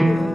Yeah.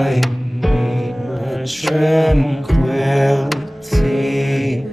I need my tranquility.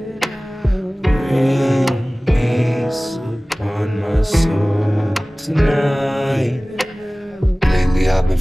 Bring peace upon my soul tonight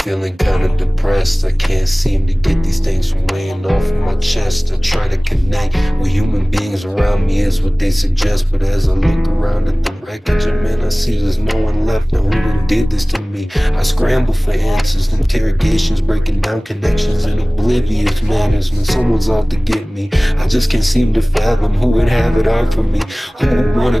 feeling kinda depressed. I can't seem to get these things from weighing off of my chest. I try to connect with human beings around me, is what they suggest. But as I look around at the wreckage, man, I see there's no one left. Now, who done did this to me? I scramble for answers, interrogations, breaking down connections in oblivious manners. When someone's out to get me, I just can't seem to fathom who would have it out for me. Who would wanna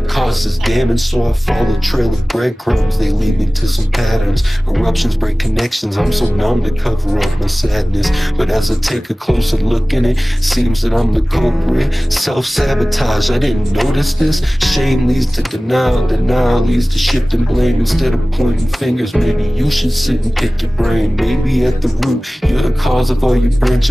cause this damage? So I follow a trail of breadcrumbs. They lead me to some patterns. Eruptions break connections. I'm so numb to cover up my sadness. But as I take a closer look in it, seems that I'm the culprit. Self sabotage, I didn't notice this. Shame leads to denial, denial leads to shifting blame. Instead of pointing fingers, maybe you should sit and pick your brain. Maybe at the root, you're the cause of all your branch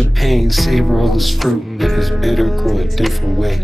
of pain. Savor all this fruit, and if it's bitter, grow a different way.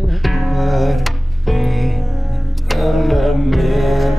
I'm not meant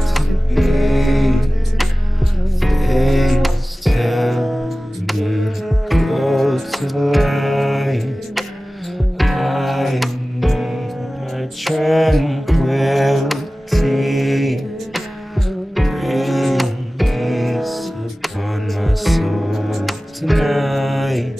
tranquility. Bring peace upon my soul tonight.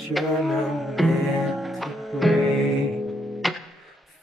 You're not meant to break.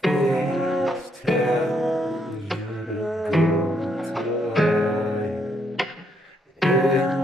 Things tell you to go to hide.